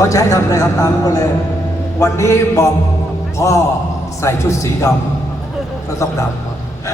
เขาจะให้ทำอะไรครับตามก็เลย วันนี้บอกพ่อใส่ชุดสีดำก็ต้องด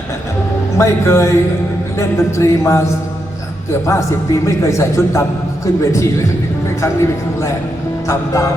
ำไม่เคยเล่นดนตรีมาเกือบ50 ปี ไม่เคยใส่ชุดดำขึ้นเวทีเลยครั้งนี้เป็นครั้งแรกทำตาม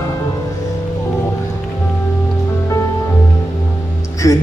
คือ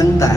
ตั้งแต่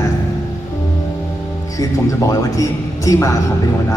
คือผมจะบอกเลยว่าที่ที่มาของเป็นวันไอ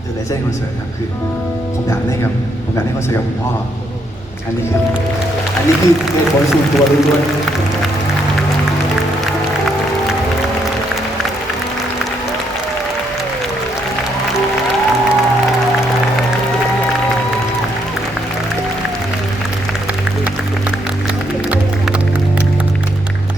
เดอะเลเจนด์คอนเสิร์ตครับคือ ผมอยากเล่นกับผมอยากเล่นคอนเสิร์ตกับคุณพ่อ อันนี้คืออันนี้คือเหตุผลส่วนตัวล้วนๆ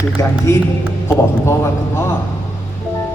คือการที่พอบอกคุณพ่อว่าคุณพ่อ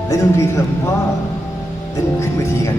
เล่นดนตรีเถอะคุณพ่อเล่นขึ้นเวทีกัน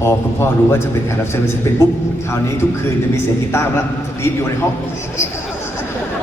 พอคุณพ่อรู้ว่าจะเป็นแขกรับเชิญเป็นศิลปินปุ๊บคราวนี้ทุกคืนจะมีเสียงกีตาร์มาแล้วรีดอยู่ในห้อง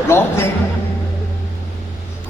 ร้องเพลง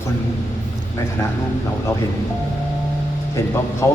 คนในฐานะลูกเราเราเห็น เห็นว่าเขา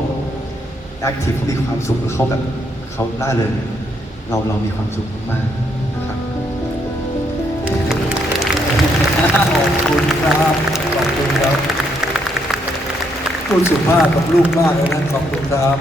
แอคทีฟเขามีความสุขเขาแบบเขาล่าเริงเราเรามีความสุขมากๆนะครับขอบคุณครับขอบคุณครับคุณสุภาพกับลูกมากเลยนะขอบคุณครับ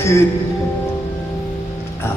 คืออ่า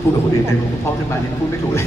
พูดกับคนอื่นเป็นคุณพ่อขึ้นมาเนี่ยพูดไม่ถูกเลย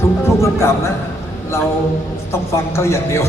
ทุกทุกกำกับนะ เราต้องฟังเขาอย่างเดียว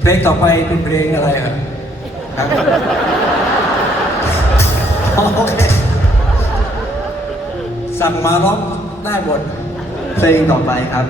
เพลงต่อไปเป็นเพลงอะไรอะครับโอเคสั่งมาร้องได้หมด เพลงต่อไปครับ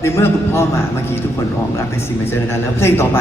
ในเมื่อคุณพ่อมาเมื่อกี้ทุกคนร้องรับเป็นซิงเกิลได้แล้วเพลงต่อไป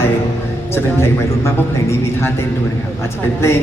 จะเป็นเพลงวัยรุ่นมากเพราะเพลงนี้มีท่าเต้นด้วยนะครับอาจจะเป็นเพลง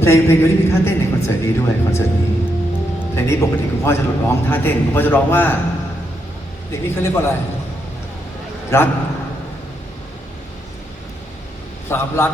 เพลงเพลงเดียวที่มีท่าเต้นในคอนเสิร์ตนี้ด้วยคอนเสิร์ตนี้เพลงนี้ปกติคุณพ่อจะร้องท่าเต้นคุณพ่อจะร้องว่าเด็กนี้เขาเรียกว่าอะไร รักสามรัก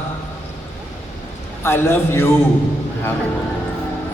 I love you ครับ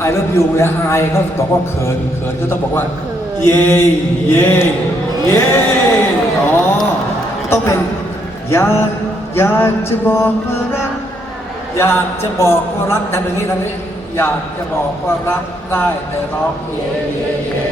I love you เนี่ยอายเขาบอกว่าเขินเขินก็ต้องบอกว่าเย่เย่เย่อ๋อต้องเป็นอยากอยากจะบอกว่ารัก อยากจะบอกว่ารักทำอย่างนี้ทำนี้ อยากจะบอกว่ารักได้แต่ร้องเย่เย่เย่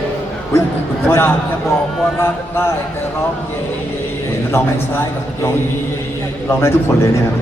อุ้ยคุณพ่ออยากจะบอกว่ารักได้แต่ร้องเย่เย่เย่ร้องไปซ้ายกับร้องเย่เย่เย่ร้องได้ทุกคนเลยเนี่ยครับ